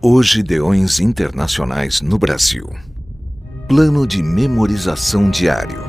Hoje Deões Internacionais no Brasil. Plano de memorização diário.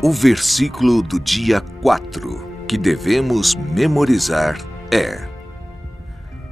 O versículo do dia 4 que devemos memorizar é: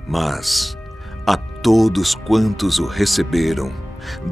Mas a todos quantos o receberam,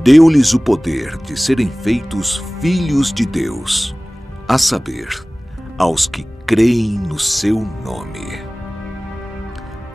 deu-lhes o poder de serem feitos filhos de Deus, a saber, aos que creem no seu nome.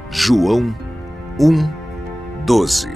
João 1, 12.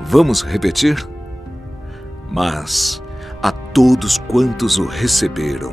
Vamos repetir? Mas a todos quantos o receberam,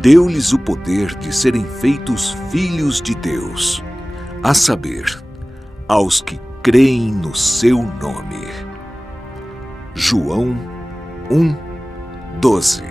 deu-lhes o poder de serem feitos filhos de Deus, a saber, aos que creem no seu nome. João 1, 12.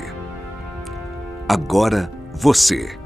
Agora você.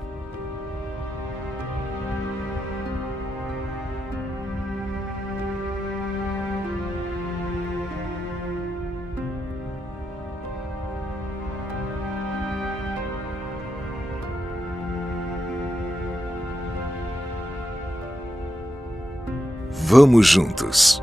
Vamos juntos.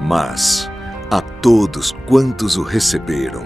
Mas a todos quantos o receberam,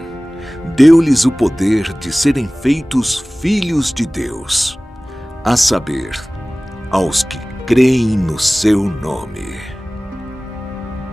deu-lhes o poder de serem feitos filhos de Deus, a saber, aos que creem no seu nome.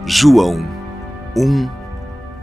João 1,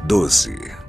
12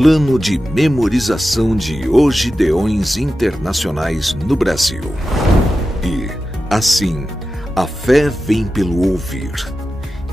Plano de memorização de Ogideões Internacionais no Brasil. E, assim, a fé vem pelo ouvir,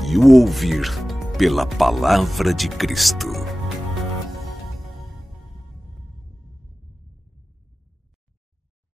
e o ouvir pela palavra de Cristo.